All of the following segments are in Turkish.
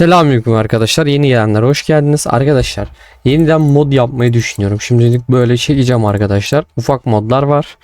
Selamünaleyküm arkadaşlar. Yeni gelenler hoş geldiniz. Arkadaşlar yeniden mod yapmayı düşünüyorum. Şimdilik böyle çekeceğim arkadaşlar. Ufak modlar var.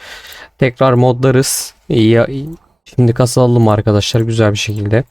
Tekrar modlarız. İyi. Şimdi kasalım arkadaşlar güzel bir şekilde.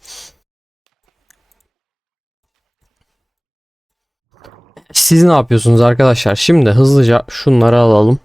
Siz ne yapıyorsunuz arkadaşlar? Şimdi hızlıca şunları alalım.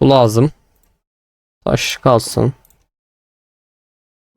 Bu lazım. Taş kalsın.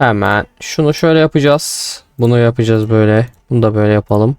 Hemen şunu şöyle yapacağız. Bunu yapacağız böyle. Bunu da böyle yapalım.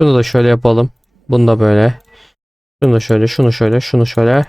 Şunu da şöyle yapalım. Bunu da böyle. Şunu da şöyle, şunu şöyle, şunu şöyle.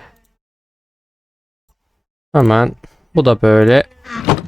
Hemen bu da böyle.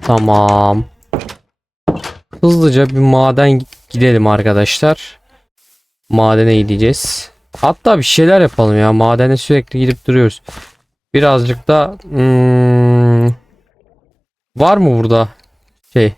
Tamam. Hızlıca bir maden gidelim arkadaşlar. Madene gideceğiz. Hatta bir şeyler yapalım ya. Madene sürekli gidip duruyoruz. Birazcık da hmm, var mı burada şey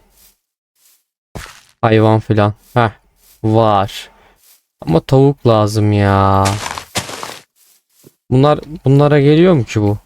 hayvan filan. Heh var. Ama tavuk lazım ya. Bunlar bunlara geliyor mu ki bu?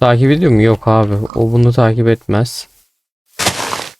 Takip ediyor mu? Yok abi. O bunu takip etmez.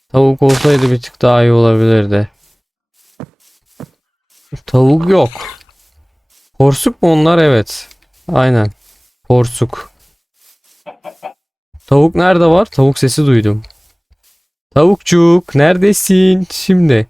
Tavuk olsaydı bir tık daha iyi olabilirdi. Tavuk yok. Porsuk mu onlar? Evet. Aynen. Porsuk. Tavuk nerede var? Tavuk sesi duydum. Tavukçuk neredesin şimdi?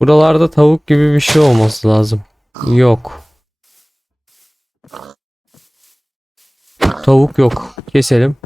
Buralarda tavuk gibi bir şey olması lazım. Yok. Tavuk yok. Keselim.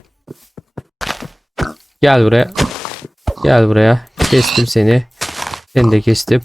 Gel buraya. Gel buraya. Kestim seni. Seni de kestim.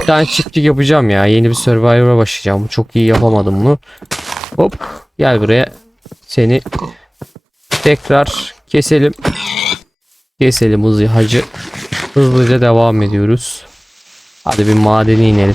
Bir tane çiftlik yapacağım ya. Yeni bir Survivor'a başlayacağım. Çok iyi yapamadım bunu. Hop. Gel buraya. Seni tekrar keselim. Keselim hızlı hacı. Hızlıca devam ediyoruz. Hadi bir madene inelim.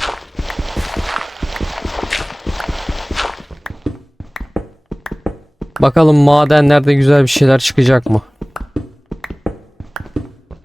Bakalım madenlerde güzel bir şeyler çıkacak mı?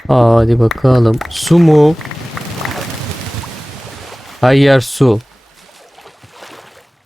Hadi bakalım. Su mu? Hayır su.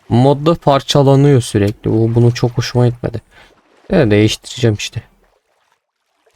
Modda parçalanıyor sürekli. Bu bunu çok hoşuma gitmedi. Evet, değiştireceğim işte.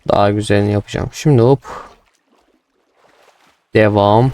Daha güzelini yapacağım. Şimdi hop. Devam.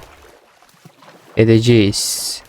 Edeceğiz.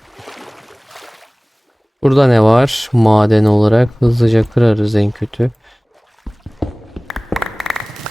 Burada ne var? Maden olarak hızlıca kırarız en kötü.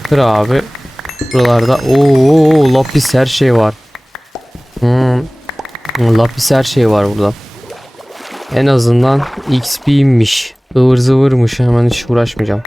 Kır abi. Buralarda ooo lapis her şey var. Hmm. Lapis her şey var burada. En azından XP'ymiş. ıvır zıvırmış. Hemen hiç uğraşmayacağım.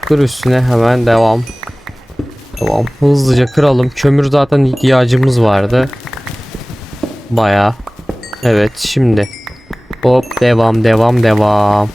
Kır üstüne hemen devam. Tamam hızlıca kıralım. Kömür zaten ihtiyacımız vardı. Baya. Evet şimdi. Hop devam devam devam.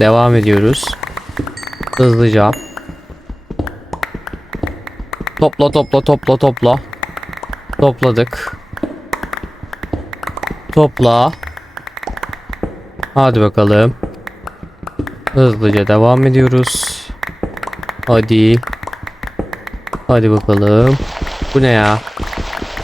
Devam ediyoruz. Hızlıca. Topla topla topla topla. Topladık. Topla. Hadi bakalım. Hızlıca devam ediyoruz. Hadi. Hadi bakalım. Bu ne ya?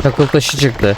Çakıl taşı çıktı.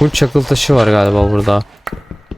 Bu çakıl taşı var galiba burada.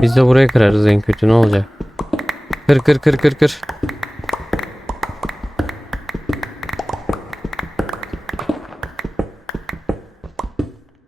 Biz de buraya kırarız en kötü ne olacak? Kır kır kır kır kır.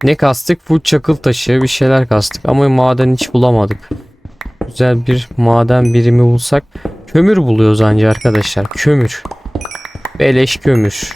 Ne kastık? Full çakıl taşı bir şeyler kastık ama maden hiç bulamadık. Güzel bir maden birimi bulsak. Kömür buluyoruz anca arkadaşlar. Kömür. Beleş kömür.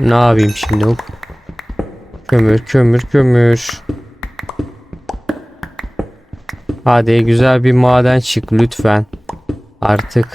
Ne yapayım şimdi hop. Kömür kömür kömür. Hadi güzel bir maden çık lütfen. Artık.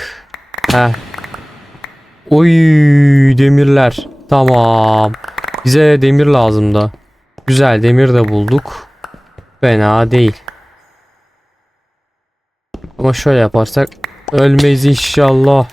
Heh. Oy demirler. Tamam. Bize demir lazım da. Güzel demir de bulduk. Fena değil. Ama şöyle yaparsak ölmeyiz inşallah.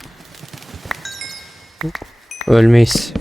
Ölmeyiz.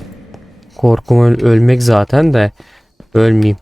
Korkum öl- ölmek zaten de ölmeyeyim.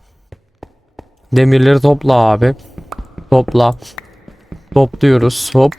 Demirleri topla abi. Topla. Topluyoruz. Hop.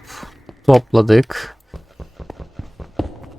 Topladık.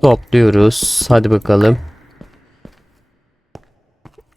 Topluyoruz. Hadi bakalım.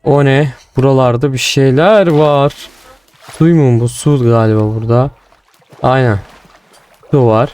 O ne? Buralarda bir şeyler var. Su mu bu? Su galiba burada. Aynen. Su var.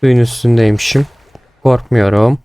Suyun üstündeymişim. Korkmuyorum.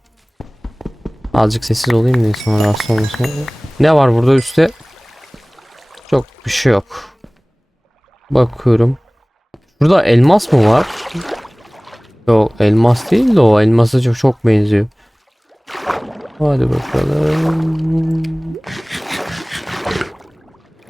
Azıcık sessiz olayım diye sonra rahatsız olmasın. Ne var burada üstte? Çok bir şey yok. Bakıyorum. Burada elmas mı var? Yok elmas değil de o elmasa çok, çok benziyor. Hadi bakalım.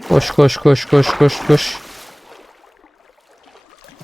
Koş koş koş koş koş koş.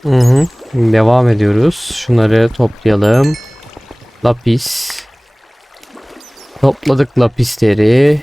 Hı hı. Devam ediyoruz. Şunları toplayalım. Lapis. Topladık lapisleri.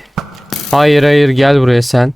Hayır hayır gel buraya sen.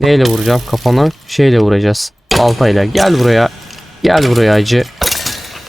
Neyle vuracağım kafana? Şeyle vuracağız. Baltayla. Gel buraya. Gel buraya acı.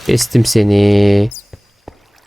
Kestim seni.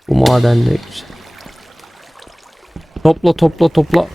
Bu maden de güzel. Topla topla topla.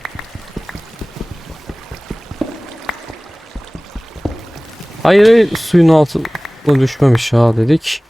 Hayır hayır suyun altına düşmemiş ha dedik.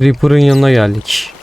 Reaper'ın yanına geldik.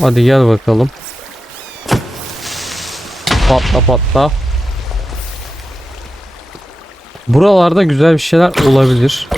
Hadi gel bakalım. Patla patla. Buralarda güzel bir şeyler olabilir.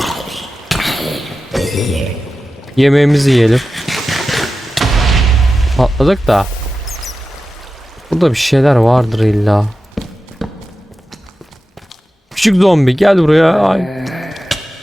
Yemeğimizi yiyelim. Patladık da. Burada bir şeyler vardır illa. Küçük zombi gel buraya. Ay.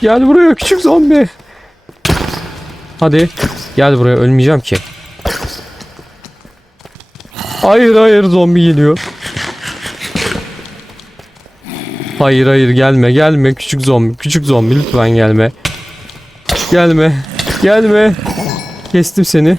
Gel buraya küçük zombi. Hadi gel buraya ölmeyeceğim ki. Hayır hayır zombi geliyor. Hayır hayır gelme gelme küçük zombi küçük zombi lütfen gelme. Gelme gelme. Kestim seni.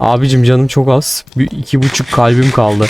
Abicim canım çok az. Bir, iki buçuk kalbim kaldı.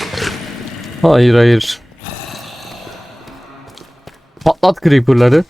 Hayır hayır. Patlat creeper'ları.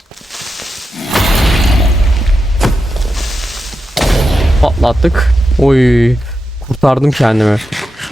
Patlattık. Oy. Kurtardım kendimi.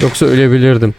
Yoksa ölebilirdim.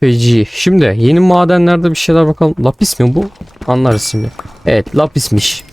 Feci. Şimdi yeni madenlerde bir şeyler bakalım. Lapis mi bu? Anlarız şimdi. Evet lapismiş.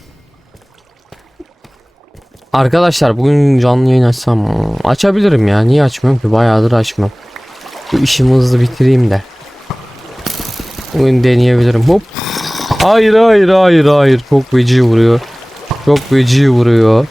Arkadaşlar bugün canlı yayın açsam açabilirim ya. Niye açmıyorum ki? Bayağıdır açmam. Bu işimi hızlı bitireyim de. Bugün deneyebilirim. Hop. Hayır hayır hayır hayır. Çok feci vuruyor. Çok feci vuruyor.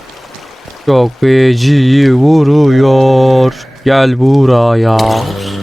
Çok feci vuruyor. Gel buraya.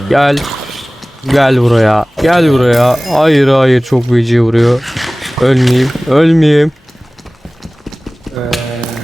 Gel. Gel buraya. Gel buraya. Hayır hayır çok feci vuruyor. Ölmeyeyim. Ölmeyeyim.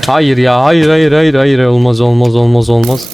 Hayır ya. Hayır hayır hayır hayır. Olmaz olmaz olmaz olmaz.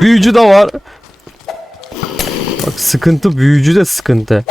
Büyücü de var. Bak sıkıntı büyücü de sıkıntı.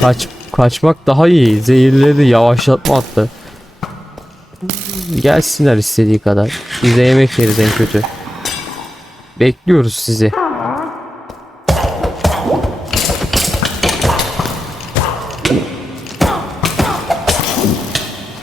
Kaç kaçmak daha iyi. Zehirledi, yavaşlatma attı. Gelsinler istediği kadar. Biz de yemek yeriz en kötü. Bekliyoruz sizi.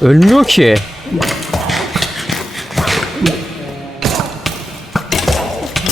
Ölmüyor ki.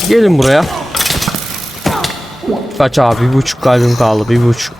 Gelin buraya. Kaç abi bir buçuk kalbim kaldı bir buçuk.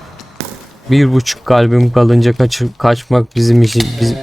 Bir buçuk kalbim kalınca kaç, kaçmak bizim için bizim,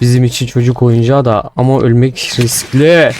bizim için çocuk oyuncağı da ama ölmek riskli.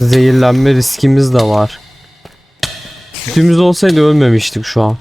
Zehirlenme riskimiz de var. Sütümüz olsaydı ölmemiştik şu an.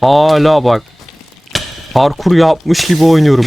Hala bak. Parkur yapmış gibi oynuyorum.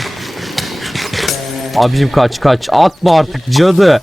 Abicim kaç kaç. Atma artık cadı.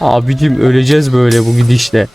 Abicim öleceğiz böyle bu gidişle.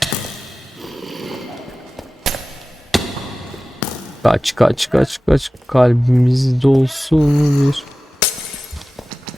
Kaç kaç kaç kaç kalbimiz dolsun.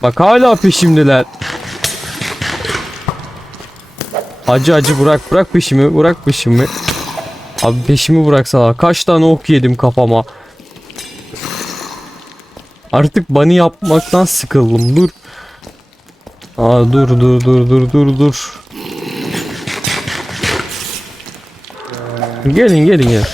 Bak hala peşimdeler. Acı acı bırak bırak peşimi bırak peşimi. Abi peşimi bıraksalar kaç tane ok yedim kafama. Artık bunny yapmaktan sıkıldım dur. Aa dur dur dur dur dur dur. Gelin gelin gelin.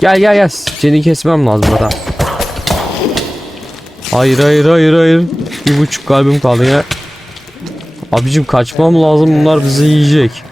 Gel gel gel. Seni kesmem lazım burada. Hayır hayır hayır hayır. Bir buçuk kalbim kaldı ya. Abicim kaçmam lazım bunlar bizi yiyecek.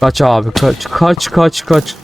Kaç abi kaç kaç kaç kaç.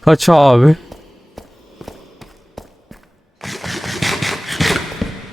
Kaç abi.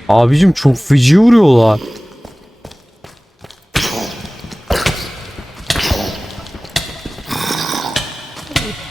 Abicim çok feci vuruyorlar.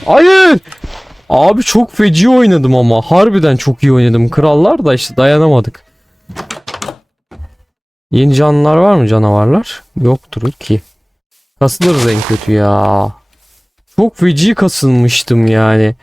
Hayır. Abi çok feci oynadım ama. Harbiden çok iyi oynadım. Krallar da işte dayanamadık. Yeni canlılar var mı canavarlar? Yoktur ki. Kasılırız en kötü ya. Çok feci kasılmıştım yani.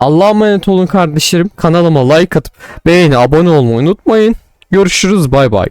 Allah'a emanet olun kardeşlerim. Kanalıma like atıp beğeni abone olmayı unutmayın. Görüşürüz bay bay.